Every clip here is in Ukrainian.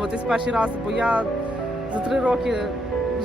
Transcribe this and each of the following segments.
обмінюватись перший раз, бо я за три роки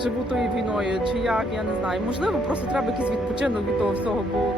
живу тою війною, чи як, я не знаю. Можливо, просто треба якийсь відпочинок від того всього, бо.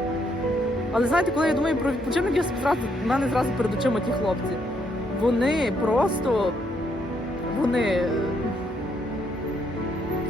Але знаєте, коли я думаю про відпочинок, я зразу, в мене зразу перед очима ті хлопці. Вони просто. Вони.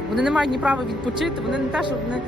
Вони не мають ні права відпочити, вони не те, що вони.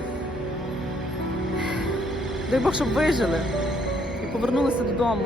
Дай Бог, щоб вижили і повернулися додому.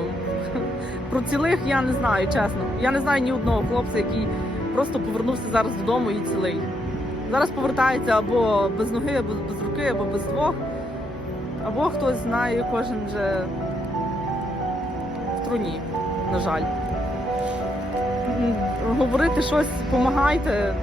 Про цілих я не знаю, чесно. Я не знаю ні одного хлопця, який просто повернувся зараз додому і цілий. Зараз повертається або без ноги, або без руки, або без двох. Або хтось знає, кожен вже в труні, на жаль. Говорити щось, допомагайте.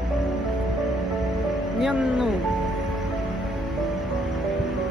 Я.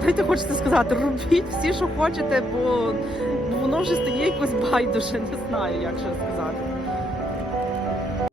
Знаєте, хочеться сказати, робіть всі, що хочете, бо воно вже стає якось байдуже, не знаю, як ще сказати.